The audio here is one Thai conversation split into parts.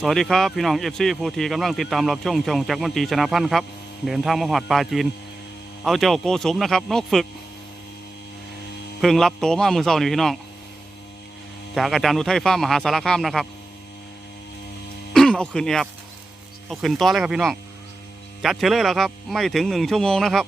สวัสดีครับพี่น้องเอฟซีผู้ทีกำลังติดตามรับชมช่องจากมันตีชนะพันธ์ครับเดินทางมาหอดปลาจีน เอาเจ้าโกสมนะครับ นกฝึก เพิ่งรับโตมามือเศร้านี่พี่น้อง จากอาจารย์อุทัยฟ้ามหาสารคามนะครับ เอาขึ้นแอบเอาขึ้นต้อนเลยครับพี่น้อง จัดเฉลยแล้วครับ ไม่ถึงหนึ่งชั่วโมงนะครับ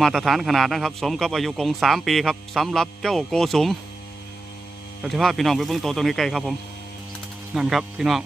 มาตรฐานขนาดนะครับ สมกับอายุกงสามปีครับสำหรับเจ้าโกสมเราจะพาพี่น้องไปเบื้องโตตรงนี้ไกลครับผม นั่นครับพี่น้อง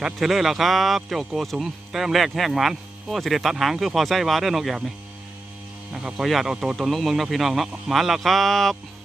จัดเฉลยแล้วครับ เจ้าโกสุมแต้มแรกแห้งหมันโอ้สิเดตัดหางคือพอไส้วาเด้อนกแอบนี่นะครับขออนุญาตเอาตัวตนลงเมืองเนาะพี่น้องเนาะหมันแล้วครับ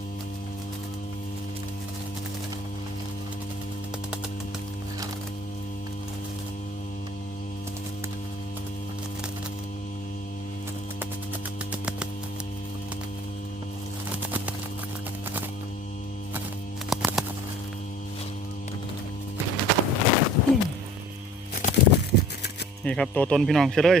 นี่ครับตัวตนพี่น้องเฉลย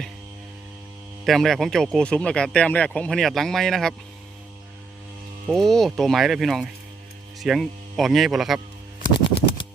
แต้มแรกของเจ้าโกสุมแล้วก็แต้มแรกของพเนียดหลังไม้นะครับ โอ้ตัวไม้เลยพี่น้อง เสียงออกเงี้ยหมดแล้วครับ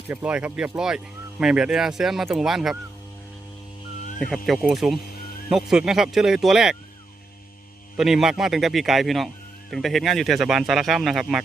เรียบร้อยครับเรียบร้อย ไม่เบียดเออาเซียนมาตั้งหมู่บ้านครับนี่ครับเจ้าโกสุมนกฝึกนะครับเฉลยตัวแรก ตัวนี้มักมาตั้งแต่ปีกายพี่น้องตั้งแต่เห็นงานอยู่เทศบาลสารคามนะครับ มัก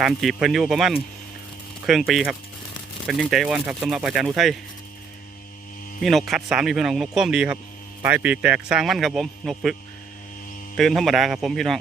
ตามจีบเพิ่นอยู่ประมาณครึ่งปีครับเป็นยังใจอ่อนครับสำหรับอาจารย์อุทัย มีนกคัดสามนี่พี่น้องนกคว่ำดีครับปลายปีกแตกสร้างมั่นครับผมนกฝึกตื่นธรรมดาครับผมพี่น้อง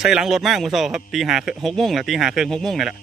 ใส่หลังรถมากมือเช้าครับตีหาหกโมงแหละตีหาเครื่องหกโมงนี่แหละ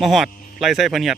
มาหอดไล่ใส่พเนียด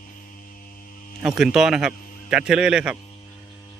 เอาขึ้นต่อนะครับ จัดเฉลยเลยครับ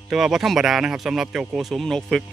แต่ว่าบ่ธรรมดานะครับสำหรับเจ้าโกสุมนกฝึก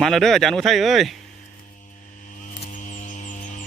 มาแล้วเด้ออาจารย์อุทัยเอ้ย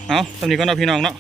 เอาสำนีก็นาพี่น้องเนาะ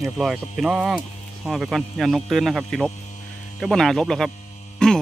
เรียบร้อยครับพี่น้องห่อไปก่อนอย่านกตื่นนะครับสิลบแต่บ่นาลบหรอกครับ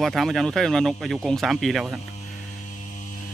ว่าถามอาจารย์อุทัยว่านกอายุกงสามปีแล้วท่าน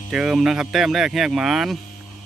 เจิมนะครับ แต้มแรกแหกหมาน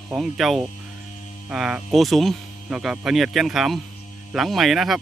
ของเจ้าโกสุมแล้วก็พเนียดแก้นขามหลังใหม่นะครับ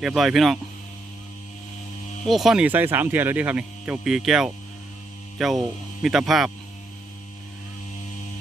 เรียบร้อยพี่น้องโอ้ข้อนี้ใส่สามเทียรเลยดิครับนี่เจ้าปีแก้ว เจ้ามิตรภาพ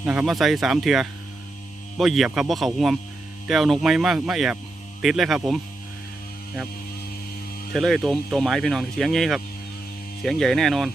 นะครับมาใส่สามเทียร์บ่เหยียบครับบ่เข่าห่วมแต่เอานกไม้มามาแอบ ติดเลยครับ ผมนะครับเฉลยตัวตัวไม้พี่น้องเสียงใหญ่ครับ เสียงใหญ่แน่นอน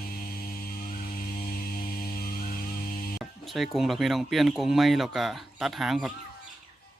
ใส่กรงเราพี่น้องเปลี่ยนกรงไม้แล้วก็ตัดหางครับ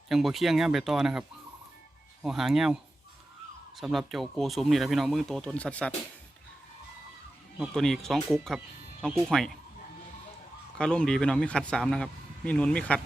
ยังบ่เคียงแง่ไปต่อนะครับเอหางเงาสำหรับเจ้าโกสุมนี่แหละพี่น้องมือโตวตนสัดสัดๆนกตัวนี้สองกุ๊กครับสองกุ๊กหอยข้าร่มดีพี่น้องมีขัดสามนะครับ มีหนุนมีขัด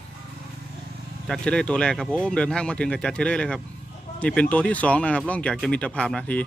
จัดเฉลยตัวแรกครับผมเดินทางมาถึงกับจัดเฉลยเลยครับ นี่เป็นตัวที่สองนะครับล่องจากจะมีตภาพนาที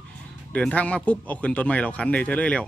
เดินทางมาปุ๊บเอาขึ้นต้นไม้เราขันเลยเฉลยเร็ว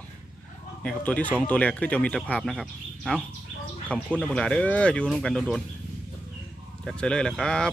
นี่ครับตัวที่สองตัวแรกคือจะมีตภาพนะครับเอาขอบคุณนะบังหลาเด้ออยู่ร่วมกันโดนๆจัดเฉลยแล้วครับ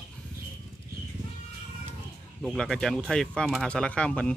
ลูกหลักอาจารย์อุทัยฟ้ามมหาสารคามเพิ่น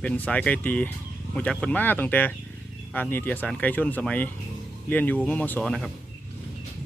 เป็นสายไก่ตีหูจักเพิ่นมาตั้งแต่อานิตยสารไก่ชนสมัยเรียนอยู่มมสนะครับ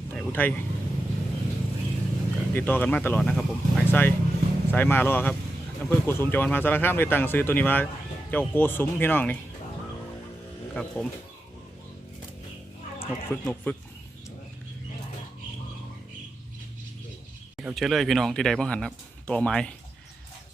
แต่อุทัยติดต่อกันมาตลอดนะครับผมสายไส้ สายมารอครับอำเภอโกสุมจังหวัดมหาสารคามเลยตั้งซื้อตัวนี้มาเจ้าโกสุมพี่น้องนี่ครับผมนกฝึกนกฝึกครับเชื่อเลยพี่น้องที่ใดบ้าหันครับตัวไม้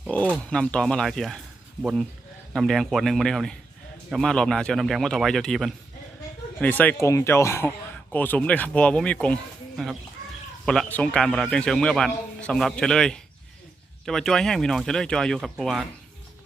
โอ้นำต่อมาหลายเทียบนน้ำแดงขวดหนึ่งมาได้ครับนี่เดี๋ยวมารอบหนาเจ้าน้ำแดงมาถวายเจ้าทีมันนี้ไส้กงเจ้าโกสุมเลยครับเพราะว่ามีกงนะครับพละสงการบรรดาเพียงเชิงเมื่อบานสำหรับเฉลย จะมาจอยแห้งพี่น้องเฉลยจอยอยู่ครับเพราะว่า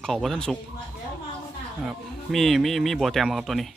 เขาบ่ทันสุกครับมีมีมีบัวแตมครับตัวนี้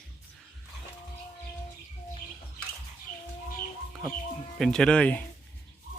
ครับเป็นเฉลย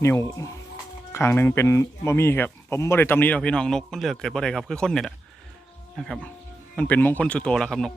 นิ้วขางหนึ่งเป็นบ่มีครับผมบ่ได้ตำนี้หรอกพี่น้องนกมันเลือกเกิดบ่ได้ครับคือคนเนี่ยแหละนะครับ มันเป็นมงคลสุดโตแล้วครับนก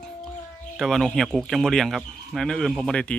แต่ว่านกเหี่ยกุกยังบ่เลี้ยงครับในอื่นผมบ่ได้ติ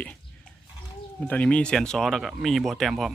มันตอนนี้มีเสียนซอแล้วก็มีบัวแต้มพร้อม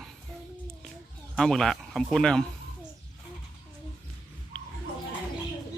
เอาบิกละคำคุณนะครับ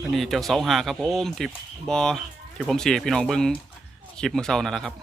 อันนี้เจ้าเสาหาครับผมที่บอที่ผมเสียพี่น้องเบิ้งคลิปเมื่อเช้านั่นแหละครับ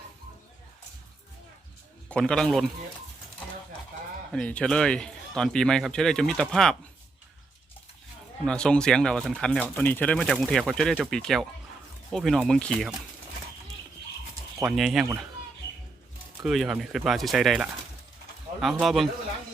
ขนกำลังลนอันนี้เชลเลยตอนปีใหม่ครับเชลเลยจะมีตรภาพน่าทรงเสียงแล้วว่าสันคันแล้วตัวนี้เชื่อได้มาจากกรุงเทพครับเชื่อได้เจ้าปีแก้วโอ้พี่น้องเมืองขี่ครับก่อนใหญ่แห้งพุ่นะคืออยู่ครับนี่คือว่าสิใส่ได้ละเอารอเบิ่ง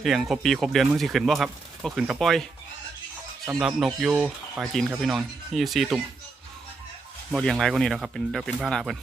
เลี้ยงครบปีครบเดือนมึงสิขึ้นบ่ครับก็ขึ้นกระป้อย สำหรับนกยูปลาจีนครับพี่น้องมีอยู่สี่ตุ่มบ่เลี้ยงหลายกว่านี้แล้วครับเป็นเดี๋ยวเป็นผ้าลาเพิ่น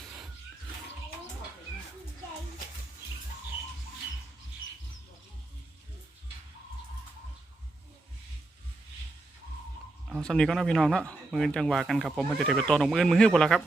เอาสำนีก็นะพี่น้องเนาะมือนจังหวากันครับผมมันจะได้ไปตอนของมือนมือฮื้อหมดแล้วครับ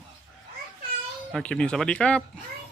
เอาคลิปนี้สวัสดีครับ